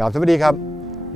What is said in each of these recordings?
กราบสวัสดีครับ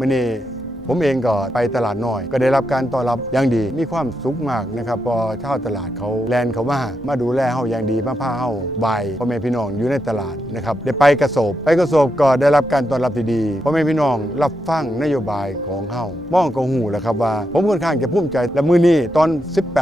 มื่อนี้ ผมเองก็ไปตลาดน้อย ก็ได้รับการต้อนรับอย่างดี มีความสุขมากนะครับพอชาตลาดเขาแลนเขามามาดูแลเฮาอย่างดีมาพาเฮาใบพ่อแม่พี่น้องอยู่ในตลาดนะครับได้ไปกระสอบไปกระสอบก็ได้รับการต้อนรับที่ดีพ่อแม่พี่น้องรับฟังนโยบายของเฮามองก็หูแหล้วครับว่า ผมค่อนข้างจะภูมิใจและมือนี้ตอน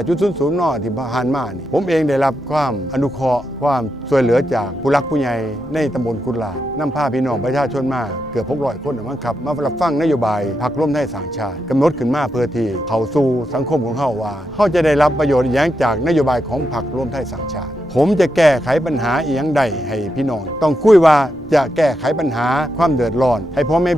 18.00นอที่ผ่านมานี่ผมเองได้รับความอนุเคราะห์ความช่วยเหลือจากผู้รักผู้ใหญ่ในตำบลกุฎลาดนำพาพี่น้องประชาชนมาเกือบ600คนนะมั้งครับมารับฟังนโยบายพรรคร่มไทยสร้างชาติกำหนดขึ้นมาเพื่อที่เขาสู่สังคมของเขาว่าเขาจะได้รับประโยชน์อย่างจากนโยบายของพรรคร่วมไทยสร้างชาติ ผมจะแก้ไขปัญหาอียงใดให้พี่น้อง ต้องคุยว่าจะแก้ไขปัญหาความเดือดร้อน ให้พ่อแม่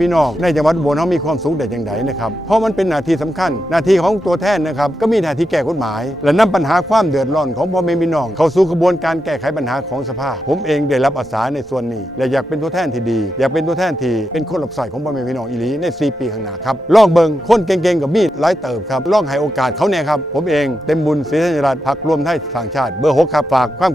พี่น้องในจังหวัดอุบลเขามีความสุขได้อย่างไรนะครับเพราะมันเป็นหน้าที่สำคัญ หน้าที่ของตัวแทนนะครับก็มีหน้าที่แก้กฎหมาย และนำปัญหาความเดือดร้อนของพ่อแม่พี่น้อง เข้าสู่กระบวนการแก้ไขปัญหาของสภา ผมเองได้รับอาสาในส่วนนี้ และอยากเป็นตัวแทนที่ดี อยากเป็นตัวแทนที่เป็นคนรับใส่ของพ่อแม่พี่น้องอีหลีใน 4 ปีข้างหน้าครับลองเบิงคนเก่งๆกับมีดไร้เติบครับลองให้โอกาสเขาเนี่ยครับผมเองเต็มบุญศรีธัญรัตน์พักรวมไทยสร้างชาติเบอร์หกครับฝากความ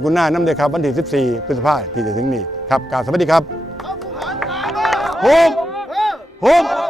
กุณหน้าน้ำเด้อครับวันที่ 14 พฤษภาคมที่จะถึงนี้ครับกาสวัสดีครับ เอ